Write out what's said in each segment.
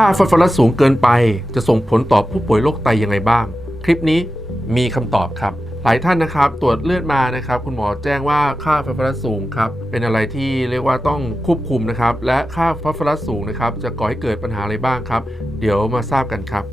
ค่าฟอสฟอรัสสูงเกินไปจะส่งผลต่อผู้ป่วยโรคไตยังไงบ้าง คลิปนี้มีคำตอบครับ หลายท่านนะครับตรวจเลือดมานะครับ คุณหมอแจ้งว่าค่าฟอสฟอรัสสูงครับเป็นอะไรที่เรียกว่าต้องควบคุมนะครับ และค่าฟอสฟอรัสสูงนะครับจะก่อให้เกิดปัญหาอะไรบ้างครับ เดี๋ยวมาทราบกันครับ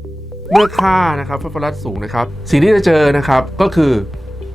เมื่อค่านะครับฟอสฟอรัสสูงนะครับ สิ่งที่จะเจอนะครับก็คือ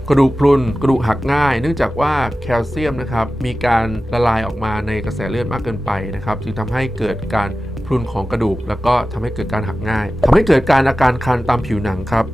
กระดูกพรุนกระดูกหักง่าย เนื่องจากว่าแคลเซียมนะครับมีการละลายออกมาในกระแสเลือดมากเกินไปนะครับ จึงทำให้เกิดการ รุนของกระดูก แล้วก็ทำให้เกิดการหักง่ายทำให้เกิดการอาการคันตามผิวหนังครับ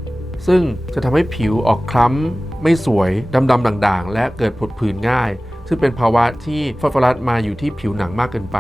ซึ่งจะทำให้ผิวออกคล้ำไม่สวยดำๆด่างๆ และเกิดผดผื่นง่าย ซึ่งเป็นภาวะที่ฟอสฟอรัสมาอยู่ที่ผิวหนังมากเกินไป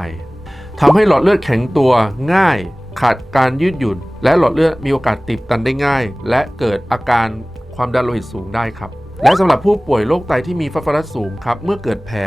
ทำให้หลอดเลือดแข็งตัวง่ายขาดการยืดหยุ่น และหลอดเลือดมีโอกาสตีบตันได้ง่าย และเกิดอาการความดันโลหิตสูงได้ครับ และสำหรับผู้ป่วยโรคไตที่มีฟอสฟอรัสสูงครับ เมื่อเกิดแผล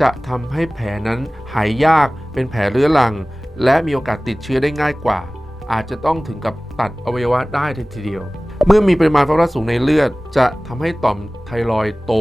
จะทำให้แผลนั้นหายยากเป็นแผลเรื้อรัง และมีโอกาสติดเชื้อได้ง่ายกว่า อาจจะต้องถึงกับตัดอวัยวะได้ทีเดียว เมื่อมีปริมาณฟอสฟอรัสสูงในเลือด จะทำให้ต่อมไทรอยโต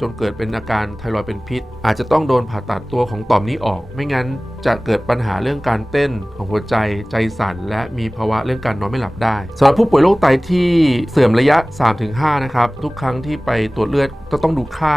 จนเกิดเป็นอาการไทรอยเป็นพิษ อาจจะต้องโดนผ่าตัดตัวของต่อมนี้ออก ไม่งั้นจะเกิดปัญหาเรื่องการเต้นของหัวใจใจสั่น และมีภาวะเรื่องการนอนไม่หลับได้สำหรับผู้ป่วยโรคไตที่เสื่อมระยะ 3-5 นะครับทุกครั้งที่ไปตรวจเลือดก็ต้องดูค่า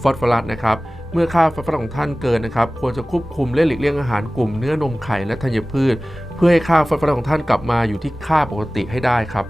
ฟอสฟอรัสนะครับ เมื่อค่าฟอสฟอรัสของท่านเกินนะครับ ควรจะควบคุมและหลีกเลี่ยงอาหารกลุ่มเนื้อนมไข่และธัญพืช เพื่อให้ค่าฟอสฟอรัสของท่านกลับมาอยู่ที่ค่าปกติให้ได้ครับ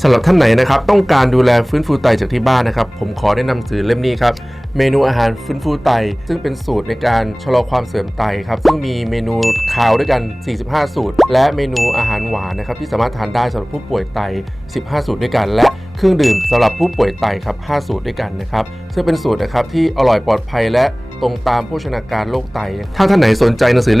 สำหรับท่านไหนนะครับต้องการดูแลฟื้นฟูไตจากที่บ้านนะครับผมขอแนะนำสื่อเล่มนี้ครับเมนูอาหารฟื้นฟูไต ซึ่งเป็นสูตรในการชะลอความเสื่อมไตครับซึ่งมีเมนูคาวด้วยกัน 45 สูตร และเมนูอาหารหวานนะครับที่สามารถทานได้สำหรับผู้ป่วยไต 15 สูตรด้วยกัน และ เครื่องดื่มสำหรับผู้ป่วยไตครับ 5 สูตรด้วยกันนะครับ ซึ่งเป็นสูตรนะครับที่อร่อยปลอดภัยและตรงตามโภชนาการโรคไต ถ้าท่านไหนสนใจหนังสือเ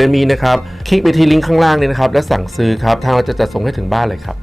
ล่มนี้นะครับ คลิกไปที่ลิงก์ข้างล่างนี้นะครับ และสั่งซื้อครับ ทางเราจะจัดส่งให้ถึงบ้านเลยครับ